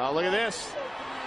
Oh, look at this.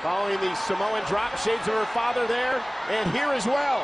Following the Samoan drop, shades of her father there, and here as well.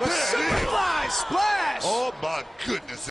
The Superfly splash! Oh my goodness.